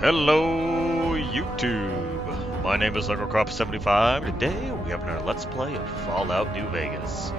Hello, YouTube! My name is UncleCrop75. Today we have another Let's Play of Fallout New Vegas.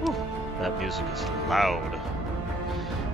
Whew, that music is loud.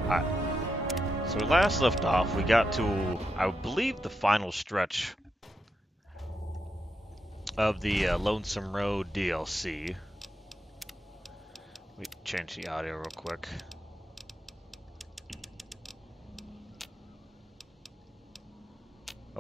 Alright. So we last left off, we got to, I believe, the final stretch of the uh, Lonesome Road DLC. We change the audio real quick.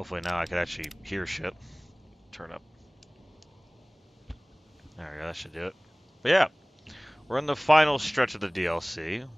Hopefully now I can actually hear shit. Turn up. There we go, that should do it. But yeah, we're in the final stretch of the DLC.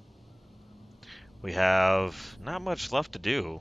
We have not much left to do.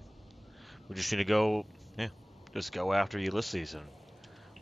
We just need to go, yeah, just go after Ulysses and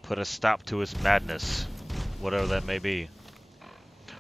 put a stop to his madness, whatever that may be.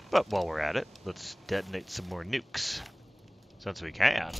But while we're at it, let's detonate some more nukes, since we can.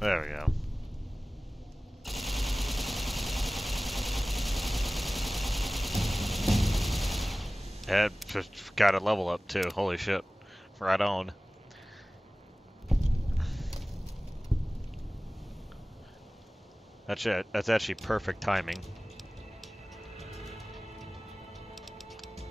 There we go. Just got a level up too. Holy shit. Right on. That's it. That's actually perfect timing.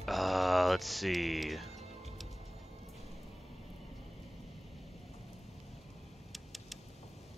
Uh, let's see.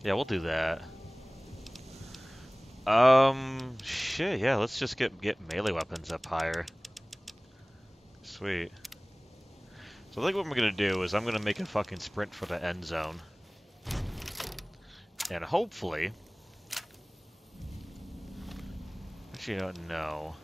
Yeah, we'll do that. Um, shit, yeah, let's just get get melee weapons up higher. Sweet. So I think what I'm gonna do is I'm gonna make a fucking sprint for the end zone. And hopefully... Actually, I don't know.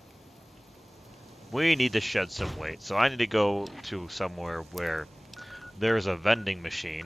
We need to shed some weight, so I need to go to somewhere where there's a vending machine.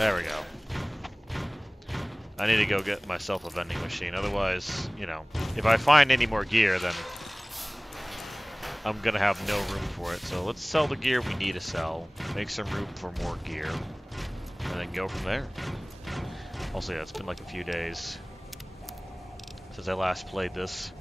There we go. I need to go get myself a vending machine, otherwise, you know, if I find any more gear, then I'm gonna have no room for it. So let's sell the gear we need to sell, make some room for more gear, and then go from there. Also, yeah, it's been like a few days since I last played this.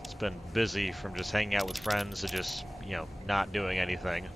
It's been busy from just hanging out with friends to just, you know, not doing anything.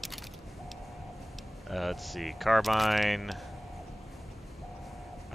Uh, let's see, carbine.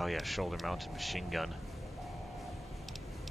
Oh yeah, shoulder-mounted machine gun.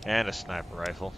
And a sniper rifle.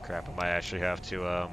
Crap, I might actually have to, um...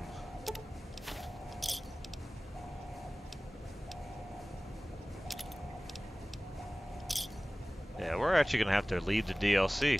Yeah, we're actually gonna have to leave the DLC.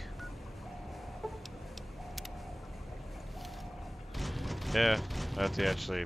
Yeah, I have to actually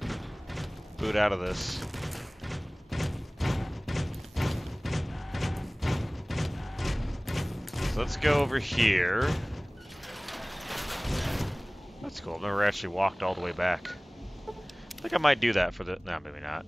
boot out of this. So let's go over here. That's cool. I've never actually walked all the way back. I think I might do that for the... No, maybe not.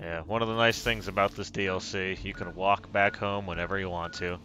Yeah, one of the nice things about this DLC, you can walk back home whenever you want to.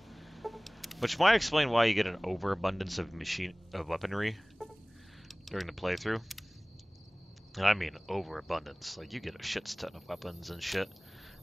Which might explain why you get an overabundance of machine of weaponry during the playthrough. And I mean overabundance. Like, you get a shit ton of weapons and shit.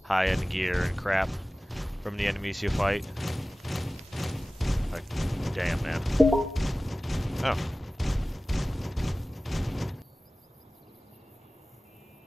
High-end gear and crap from the enemies you fight. Like, damn, man.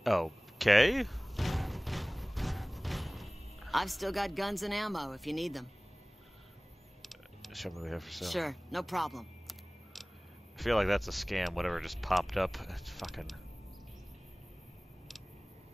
Oh. Okay. I've still got guns and ammo if you need them. Show me have for sale. Sure, no problem. I feel like that's a scam, whatever just popped up. It's fucking...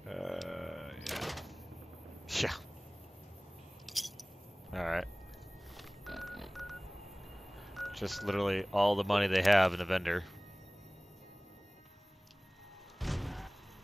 Uh, yeah. Yeah. Alright. Just literally all the money they have in the vendor.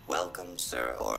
Welcome, sir. Or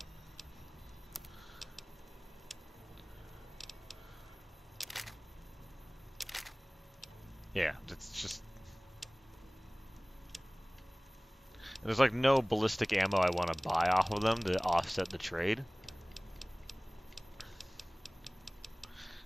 Yeah, it's just... There's like no ballistic ammo I want to buy off of them to offset the trade.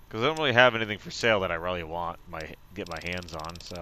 Because I don't really have anything for sale that I really want my get my hands on, so...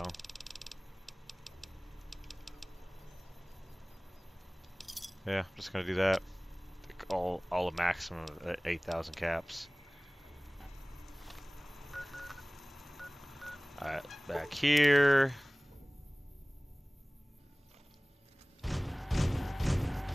Yeah, I'm just gonna do that. All all a maximum of uh, 8,000 caps. Alright, back here.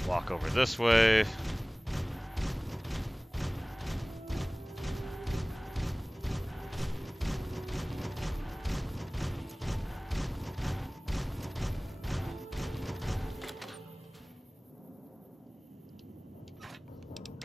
Walk over this way.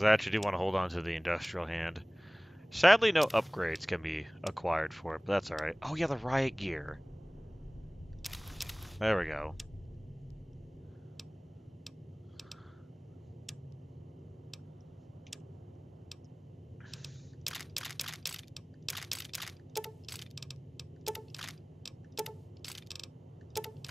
Because I actually do want to hold on to the industrial hand. Sadly, no upgrades can be acquired for it, but that's alright. Oh yeah, the riot gear. There we go.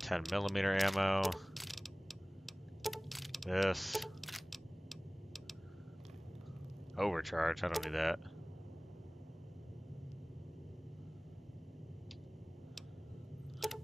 Ten millimeter ammo. This. Overcharge, I don't need that.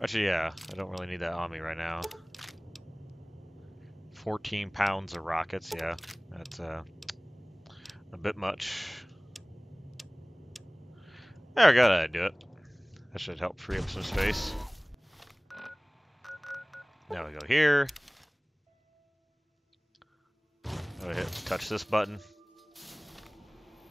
Actually, yeah, I don't really need that on me right now. 14 pounds of rockets, yeah, that's uh, a bit much. There we go, that do it. That should help free up some space. Now we go here. Go hit, touch this button.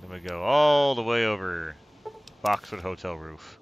Then we go all the way over Boxwood Hotel roof.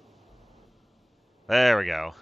There we go.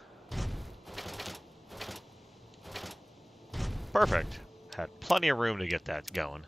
Perfect. Had plenty of room to get that going.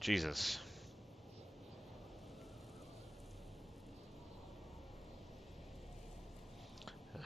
Jesus.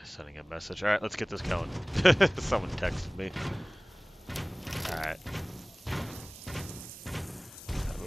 Sending a message. Alright, let's get this going. Someone texted me. Alright.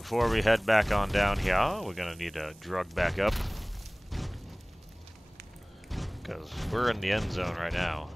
Before we head back on down here, we're gonna need to drug back up. Because we're in the end zone right now.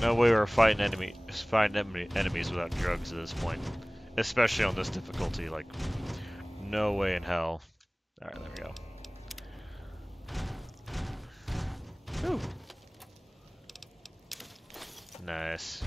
No way we're fighting enemy, fighting enemy, enemies without drugs at this point. Especially on this difficulty, like, no way in hell. Alright, there we go. Nice.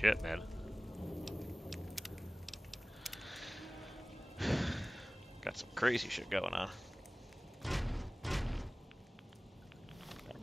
Shit, man. Got some crazy shit going on.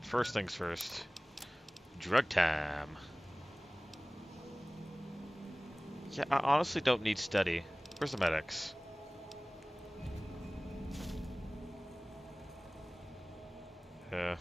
First things first. Drug time. Yeah, I honestly don't need steady. Where's the medics? Yeah.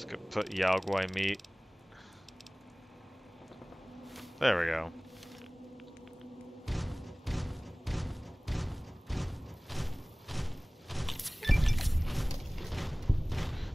Let's go put Yao Guai meat. There we go.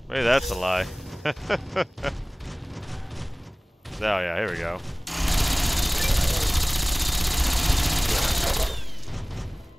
Maybe that's a lie. oh yeah, here we go.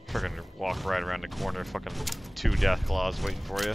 Freaking walk right around the corner, fucking two death claws waiting for you.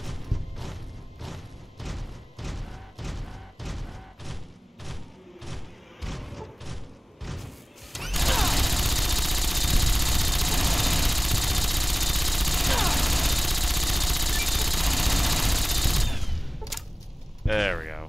There we go.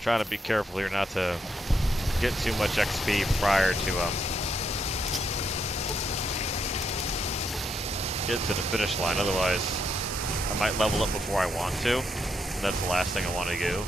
Trying be careful here not to get too much XP prior to um get to the finish line. Otherwise, I might level up before I want to. And that's the last thing I want to do.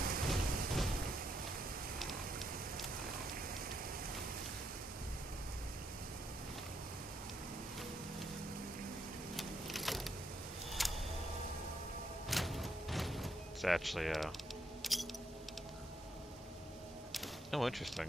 It's actually, uh... Oh, interesting.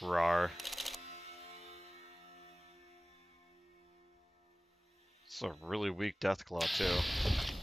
Rar. It's a really weak death claw too.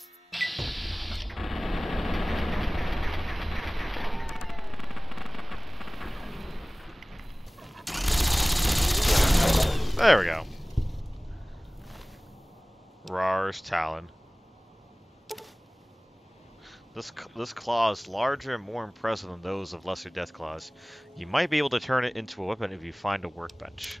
This claw is larger and more impressive than those of lesser death claws. You might be able to turn it into a weapon if you find a workbench.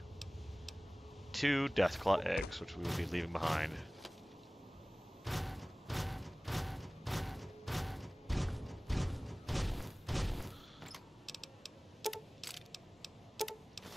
Two death claw eggs, which we will be leaving behind.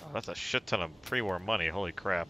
Oh, that's a shit ton of pre-war money. Holy crap.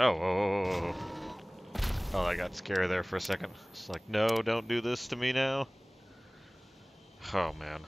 Oh, oh, oh, oh, oh, I got scared there for a second. It's like, no, don't do this to me now. Oh, man.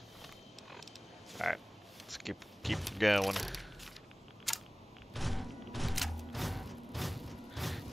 Alright, let's keep, keep going.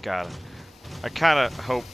God, I kind of hope,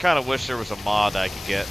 kind of wish there was a mod I could get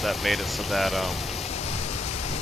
that made it so that, um,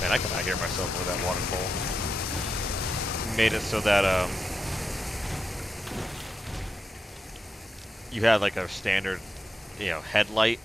man, I cannot hear myself with that waterfall. Made it so that, um, you had like a standard, you know, headlight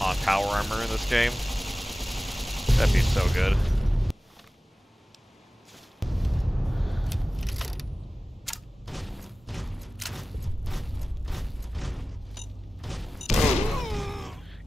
on power armor in this game. That'd be so good.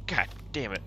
God damn it.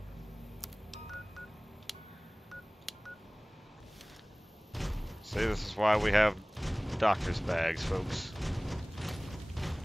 See, this is why we have doctor's bags, folks.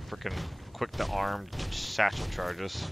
Freaking quick to arm satchel charges.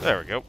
There we go.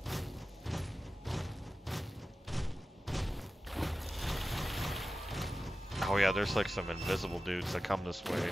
Oh yeah, there's like some invisible dudes that come this way.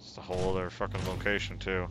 It's a whole other fucking location too.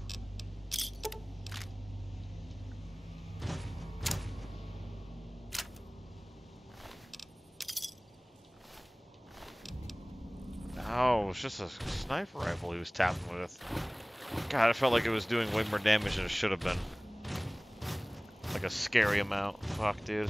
Oh, it was just a sniper rifle he was tapping with. God, I felt like it was doing way more damage than it should have been. Like a scary amount. Fuck, dude.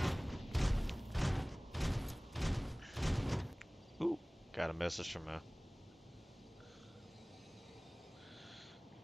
Ooh, got a message from a...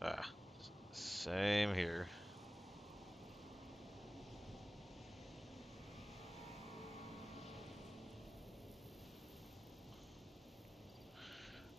Ah, same here.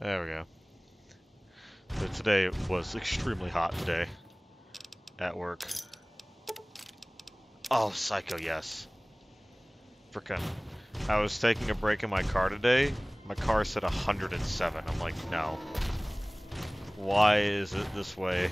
There we go. But today was extremely hot today at work. Oh, Psycho, yes. Frickin'. I was taking a break in my car today. My car said 107. I'm like, no. Why is it this way?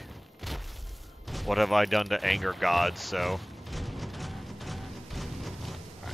What have I done to anger God, so...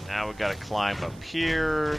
Now we gotta climb up here.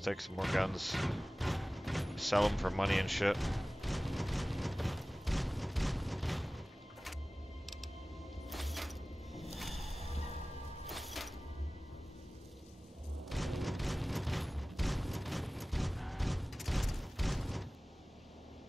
Take some more guns. Sell them for money and shit.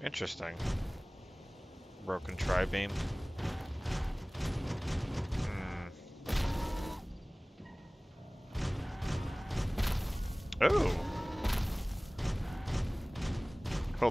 Interesting. Broken tri-beam.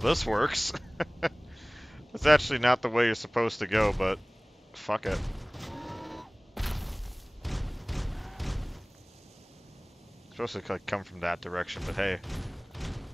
this works. That's actually not the way you're supposed to go, but fuck it. Supposed to come from that direction, but hey.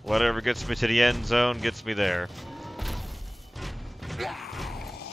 Whatever gets me to the end zone gets me there.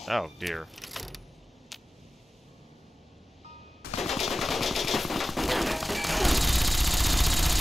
Oh, dear.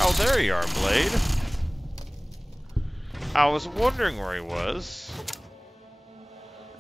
Oh, there you are, Blade. I was wondering where he was.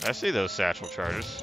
I see those satchel charges.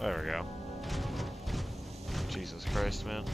There we go. Jesus Christ, man.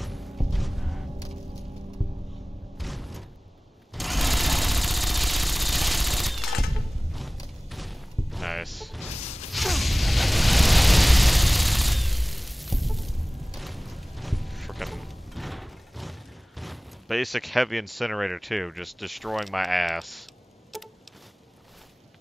Basic heavy incinerator too, just destroying my ass.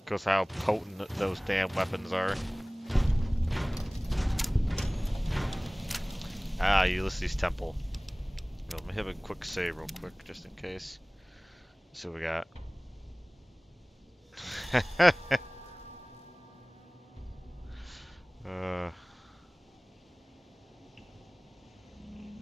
Because how potent those damn weapons are. Ah, Ulysses Temple. Let me have a quick save real quick, just in case. See what we got. uh.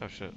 Oh shit.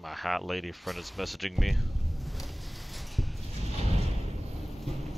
My hot lady friend is messaging me.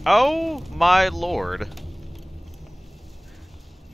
Oh my lord.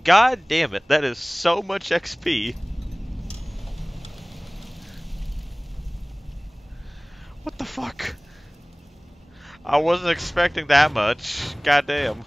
God damn it, that is so much XP. What the fuck? I wasn't expecting that much. God damn.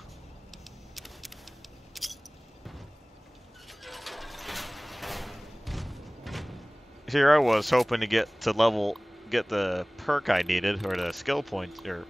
Here I was hoping to get to level, get the perk I needed, or the skill point, or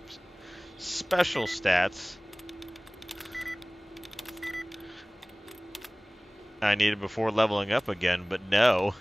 special stats. I needed before leveling up again, but no.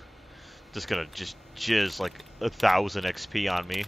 Just gonna just jizz like a thousand XP on me.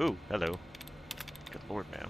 Ooh, hello. Good lord, man.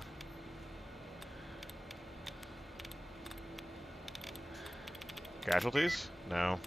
Casualties? No.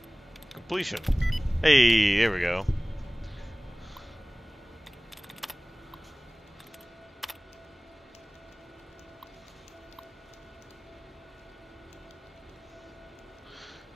Completion. Hey, there we go.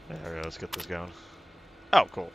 There we go, let's get this going. Oh, cool.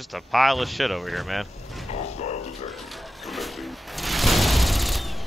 Just, a pile of shit over here, man.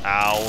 Ow.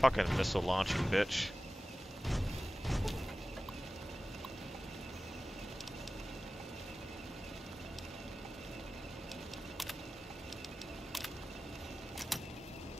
Fucking missile launching bitch.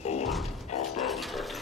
Alert. Hostile detected.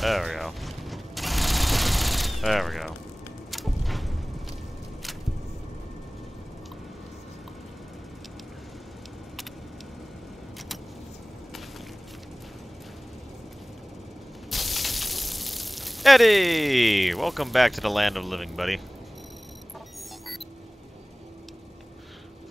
There we go. There we go. ED-E! Welcome back to the land of living, buddy.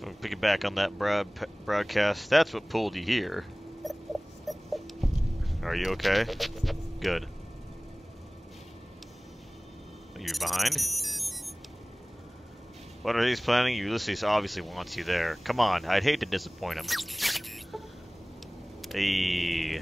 So back on that broad broadcast. That's what pulled you here. Are you okay? Good. You behind? What are these planning? Ulysses obviously wants you there. Come on, I'd hate to disappoint him. Hey.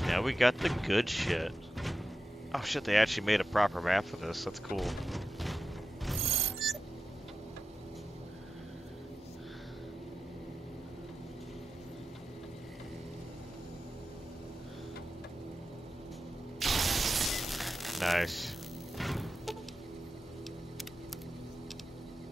Now we got the good shit. Shit, they actually made a proper map for this. That's cool. Nice.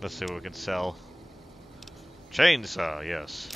Let's see what we can sell. Chainsaw, yes.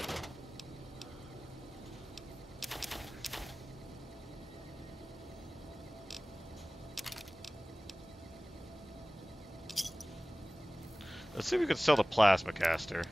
See if we can sell the plasma caster.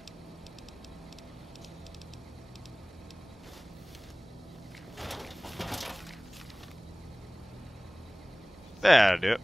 That'll do it.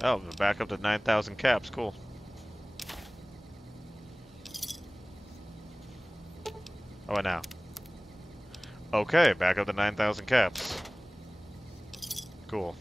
Oh, we're back up to 9,000 caps. Cool. Oh, what now? Okay, back up to 9,000 caps. Cool.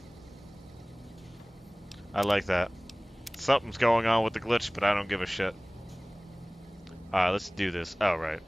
I like that. Something's going on with the glitch, but I don't give a shit. Alright, let's do this. Oh, Alright.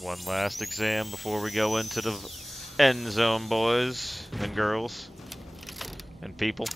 One last exam before we go into the end zone, boys and girls and people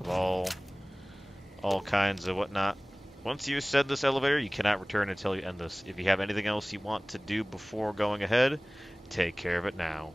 of all all kinds of whatnot. Once you ascend this elevator, you cannot return until you end this. If you have anything else you want to do before going ahead, take care of it now.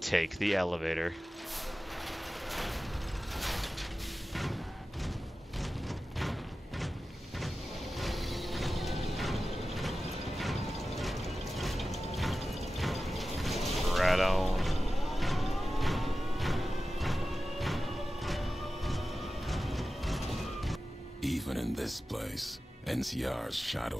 Take the elevator.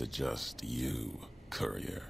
It just you, courier,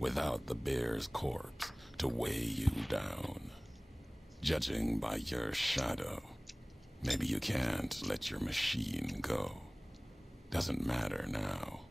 without the bear's corpse to weigh you down? Judging by your shadow, maybe you can't let your machine go. Doesn't matter now.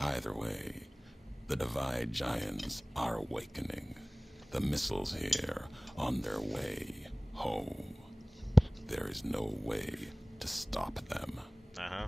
Either way, the Divide Giants are awakening. The missiles here on their way home. There is no way to stop them. Uh-huh.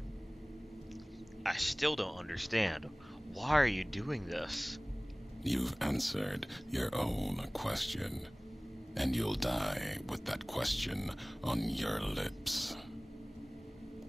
I still don't understand. Why are you doing this? You've answered your own question. And you'll die with that question on your lips.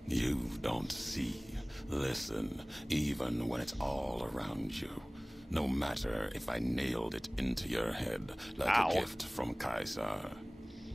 You don't see, listen, even when it's all around you. No matter if I nailed it into your head like Ow. a gift from Caesar.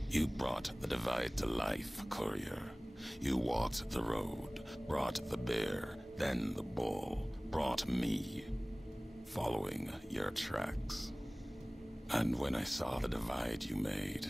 You brought the divide to life, courier. You walked the road, brought the bear, then the bull, brought me, following your tracks. And when I saw the divide you made,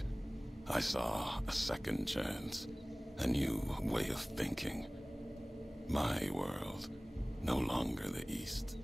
I saw a second chance, a new way of thinking. My world, no longer the East.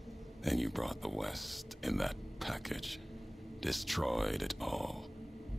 And you brought the West in that package, destroyed it all,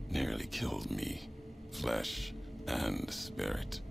nearly killed me, flesh and spirit.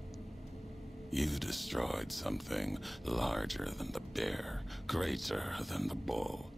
You destroyed something larger than the bear, greater than the bull.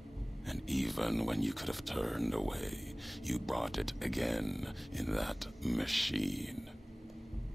And even when you could have turned away, you brought it again in that machine.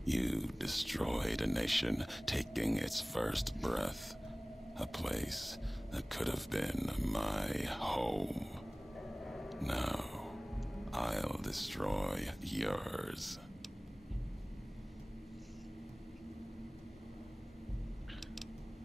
You destroyed a nation taking its first breath. A place that could have been my home. Now, I'll destroy yours.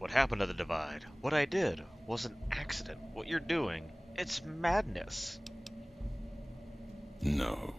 What happened to the divide? What I did was an accident. What you're doing, it's madness. No.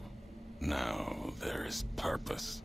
Now there is purpose.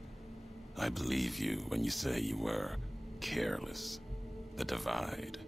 I believe you when you say you were careless. The divide,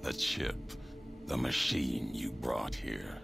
the chip, the machine you brought here.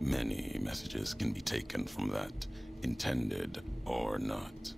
Many messages can be taken from that, intended or not.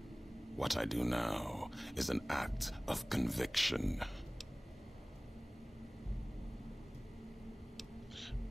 What I do now is an act of conviction.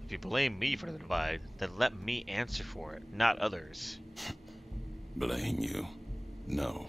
If you blame me for the divide, then let me answer for it, not others. Blame you? No.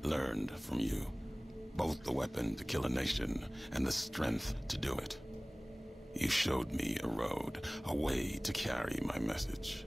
Learned from you. Both the weapon to kill a nation and the strength to do it. You showed me a road, a way to carry my message.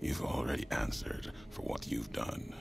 You've already answered for what you've done.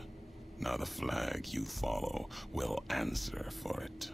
Now the flag you follow will answer for it.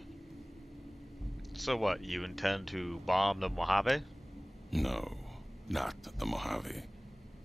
So what, you intend to bomb the Mojave? No, not the Mojave.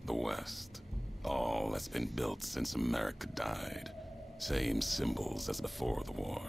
The West. All that's been built since America died. Same symbols as before the war.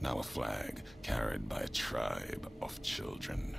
Now a flag carried by a tribe of children.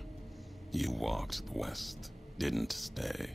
You walked the West, didn't stay.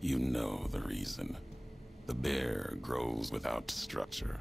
You know the reason. The bear grows without structure,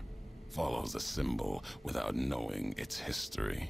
follows a symbol without knowing its history.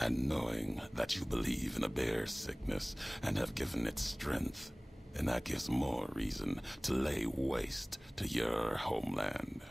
And knowing that you believe in a bear's sickness and have given it strength, and that gives more reason to lay waste to your homeland.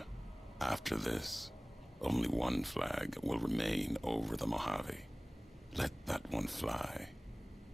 After this, only one flag will remain over the Mojave. Let that one fly,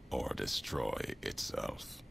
or destroy itself.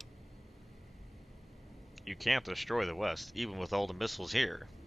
You can't destroy the West, even with all the missiles here.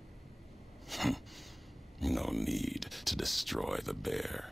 No need to destroy the bear.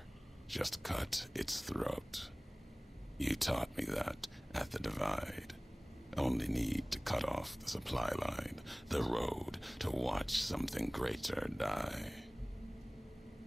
Just cut its throat. You taught me that at the Divide. Only need to cut off the supply line, the road, to watch something greater die.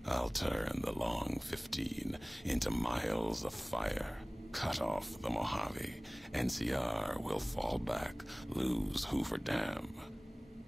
I'll turn the long 15 into miles of fire, cut off the Mojave, NCR will fall back, lose Hoover Dam,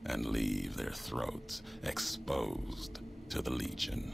and leave their throats exposed to the Legion.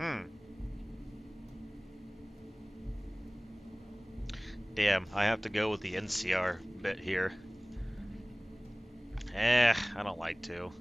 Hmm. Damn, I have to go with the NCR bit here. Eh, I don't like to.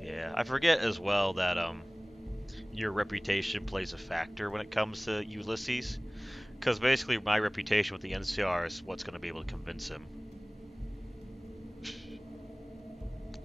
Yeah, I forget as well that um your reputation plays a factor when it comes to Ulysses. Because basically my reputation with the NCR is what's going to be able to convince him.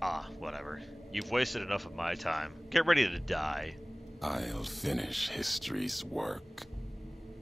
ah, whatever. You've wasted enough of my time. Get ready to die. I'll finish history's work.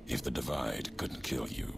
If the Divide couldn't kill you,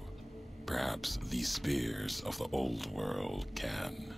perhaps these spears of the old world can.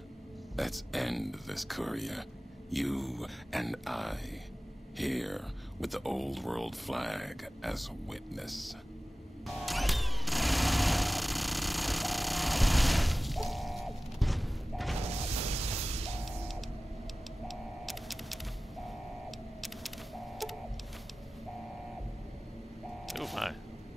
Let's end this courier. You and I. Here, with the old world flag as witness.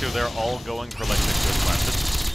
Too. They're all going for like the good weapons.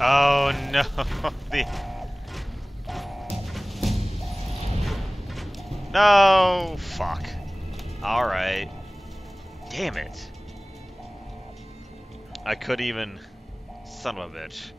Oh no! the no fuck. All right. Damn it. I could even. Son of a bitch.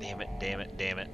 Damn it! Damn it! Damn it!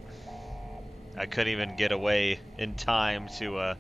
I couldn't even get away in time to uh,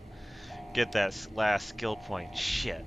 get that last skill point. Shit.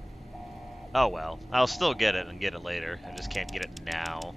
Oh well. I'll still get it and get it later. I just can't get it now.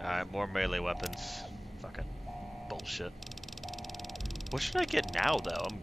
Alright, more melee weapons. Fucking bullshit. What should I get now, though? I'm...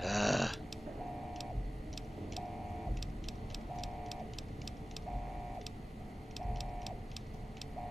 Ugh.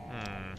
Hmm.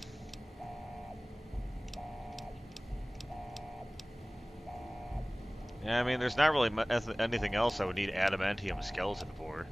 Yeah, I mean, there's not really anything else I would need adamantium skeleton for.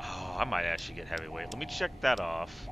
Oh, I might actually get heavyweight. Let me check that off.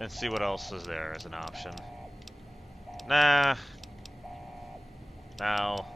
And see what else is there as an option. Nah. No.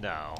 No.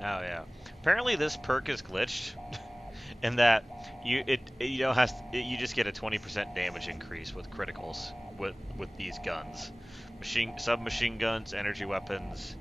Oh yeah. Apparently this perk is glitched, in that you it, it you don't has it, you just get a 20% damage increase with criticals with with these guns, machine submachine guns, energy weapons.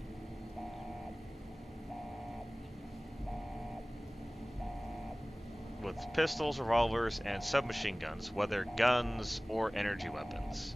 With pistols, revolvers, and submachine guns, whether guns or energy weapons.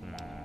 Hmm.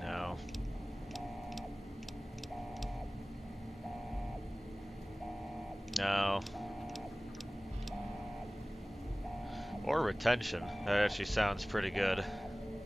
No. No. Or retention. That actually sounds pretty good.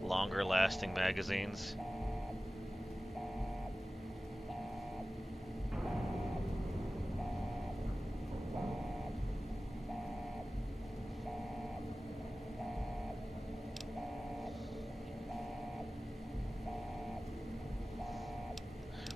Longer lasting magazines.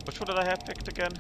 Which one did I have picked again?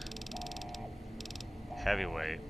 Heavyweight.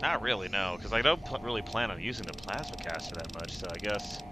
Not really, no, because I don't pl really plan on using the plasma caster that much, so I guess.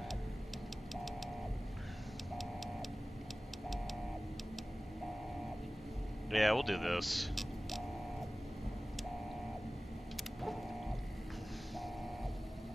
Yeah, we'll do this.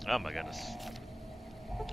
Oh my goodness.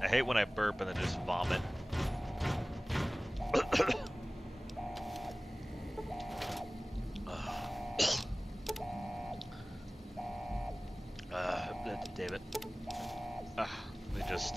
I hate when I burp and then just vomit. uh, David. Uh, let me just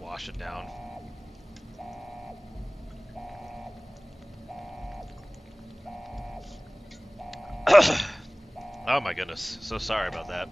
wash it down. Goodness. So sorry about that.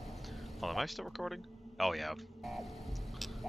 Oh, am I still recording? Oh yeah.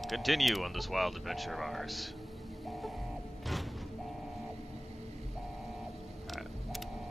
Continue on this wild adventure of ours.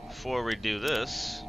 Before we do this,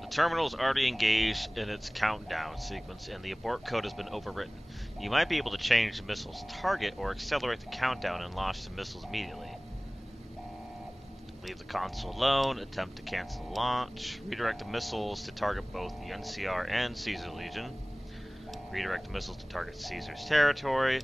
the terminal is already engaged in its countdown sequence and the abort code has been overwritten. You might be able to change the missile's target or accelerate the countdown and launch the missiles immediately. Leave the console alone, attempt to cancel the launch, redirect the missiles to target both the NCR and Caesar Legion, redirect the missiles to target Caesar's territory,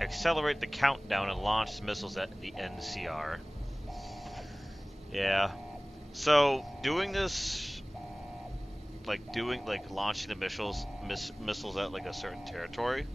accelerate the countdown and launch the missiles at the NCR. Yeah. So, doing this, like doing, like launching the missiles, miss, missiles at like a certain territory,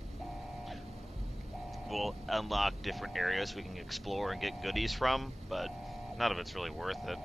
will unlock different areas we can explore and get goodies from, but none of it's really worth it.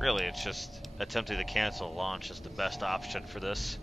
Really, it's just attempting to cancel launch is the best option for this.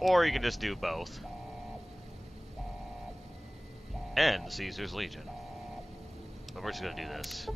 Or you can just do both. And Caesar's Legion. But we're just going to do this.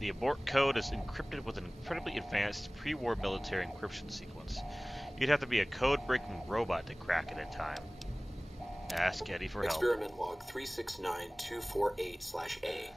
The abort code is encrypted with an incredibly advanced pre-war military encryption sequence. You'd have to be a code-breaking robot to crack it in time. Ask ED-E for help. Experiment log 369248-A.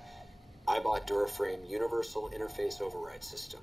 Eyebot Duraframe Universal Interface Override System.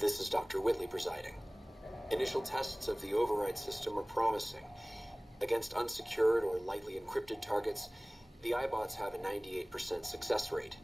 This is Dr. Whitley presiding. Initial tests of the override system are promising. Against unsecured or lightly encrypted targets, the Eyebots have a 98% success rate.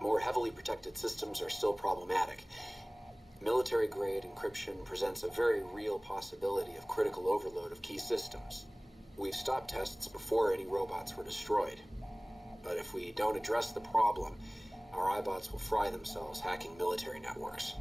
More heavily protected systems are still problematic, Military grade encryption presents a very real possibility of critical overload of key systems. We've stopped tests before any robots were destroyed. But if we don't address the problem, our Eyebots will fry themselves hacking military networks.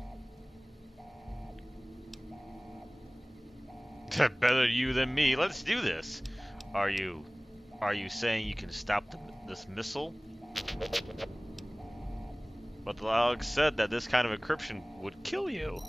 Better you than me. Let's do this. Are you are you saying you can stop the, this missile? But the log said that this kind of encryption would kill you.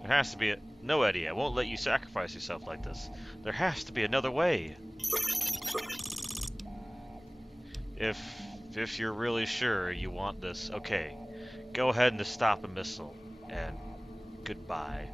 There has to be a... No, ED-E, I won't let you sacrifice yourself like this. There has to be another way. If... if you're really sure you want this, okay. Go ahead and stop a missile. And goodbye.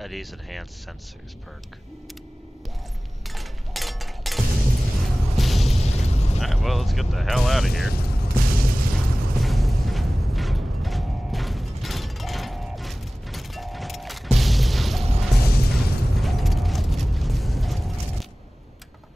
ED-E's Enhanced Sensors perk. Alright, well, let's get the hell out of here.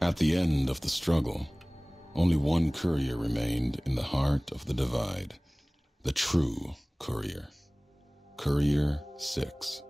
At the end of the struggle, only one courier remained in the heart of the divide. The true courier. Courier 6.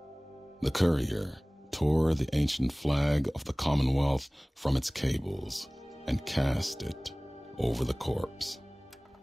The courier tore the ancient flag of the Commonwealth from its cables and cast it over the corpse.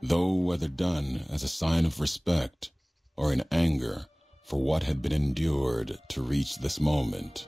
Though whether done as a sign of respect or in anger for what had been endured to reach this moment,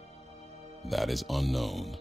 that is unknown.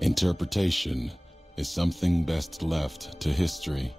Interpretation is something best left to history,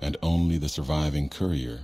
and only the surviving courier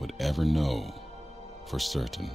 would ever know for certain.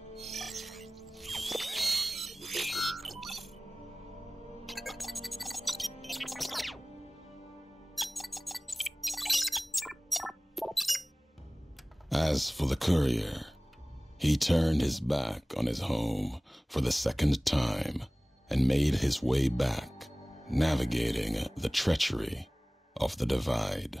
Back on his home for the second time and made his way back, navigating the treachery of the divide.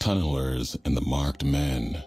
Tunnelers and the marked men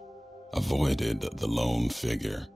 avoided the lone figure,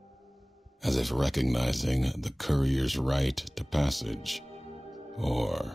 as if recognizing the courier's right to passage, or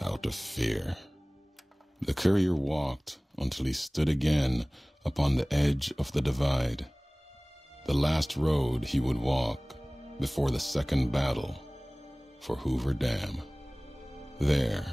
out of fear. The courier walked until he stood again upon the edge of the divide, the last road he would walk before the second battle for Hoover Dam. There,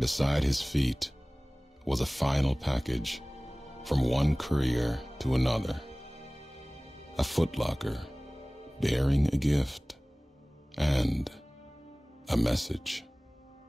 beside his feet, was a final package from one courier to another. A footlocker bearing a gift and a message.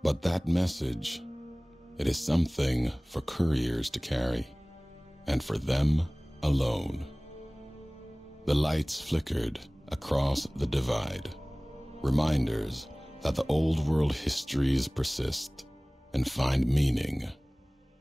But that message, it is something for couriers to carry and for them alone. The lights flickered across the divide, reminders that the old world histories persist and find meaning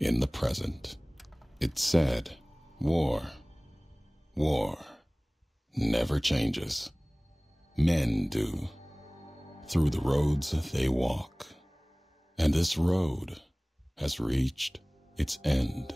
in the present. It said, war, war never changes. Men do, through the roads they walk. And this road has reached its end.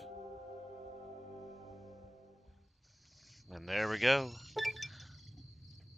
And there we go.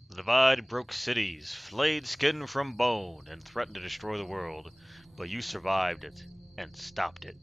The Divide broke cities, flayed skin from bone, and threatened to destroy the world. But you survived it and stopped it.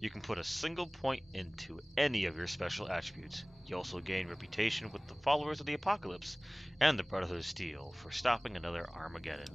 You can put a single point into any of your special attributes. You also gain reputation with the followers of the Apocalypse and the Brotherhood of Steel for stopping another Armageddon.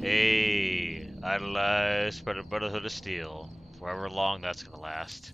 Hey, idolize Brotherhood of Steel, for however long that's gonna last.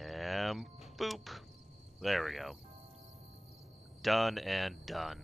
And boop. There we go. Done and done.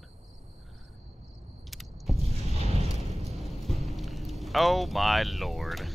Oh my lord.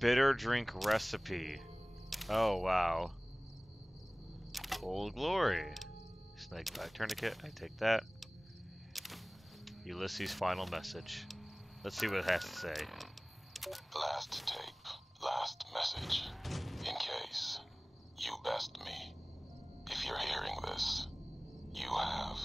Bitter drink recipe. Oh wow. Old glory. Snakebite tourniquet. I take that. Ulysses' final message. Let's see what it has to say. Last tape, last message. In case you best me. If you're hearing this, you have,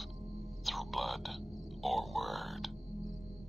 through blood or word.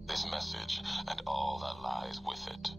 This message and all that lies with it.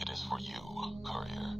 It is for you, courier.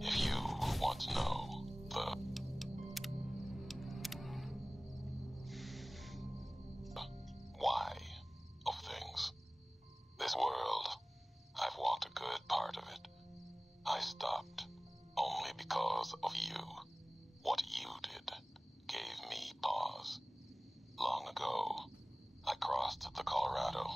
If you want to know the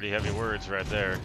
pretty heavy words right there.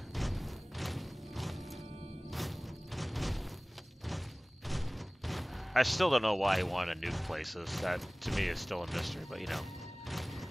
I still don't know why he wanted to nuke places. That, to me, is still a mystery, but you know.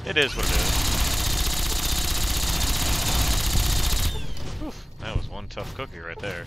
It is what it is. Oof, that was one tough cookie right there.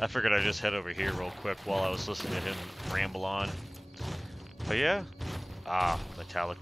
I figured I'd just head over here real quick while I was listening to him ramble on. But yeah, Ah, metallic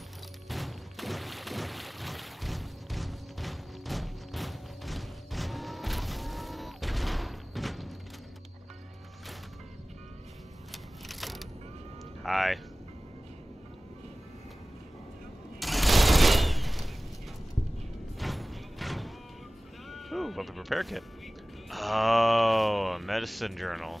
medicine journal.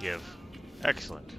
Give. Excellent.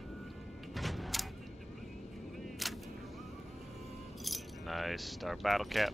Nice. Star battle cap.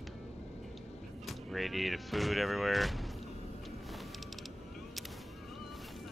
Radiated food everywhere.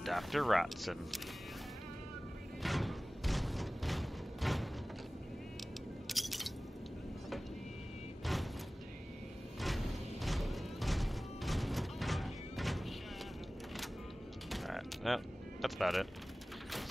Dr. Rotson.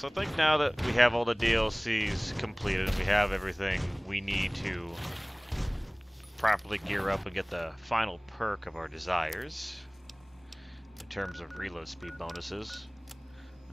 So I think now that we have all the DLCs completed and we have everything we need to properly gear up and get the final perk of our desires in terms of reload speed bonuses.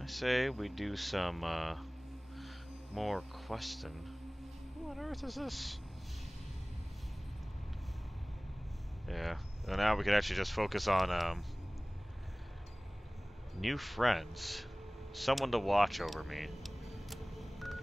I say we do some uh, more questing. What on earth is this? Yeah, and now we can actually just focus on um, new friends. Someone to watch over me.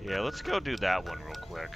Yeah, let's go do that one real quick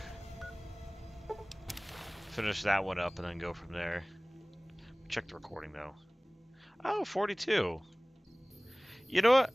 finish that one up and then go from there. Check the recording though. Oh, 42. You know what?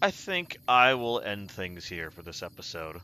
I think I will end things here for this episode.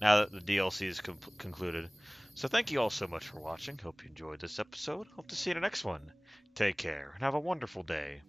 Now that the DLC is concluded. So thank you all so much for watching. Hope you enjoyed this episode. Hope to see you in the next one. Take care and have a wonderful day.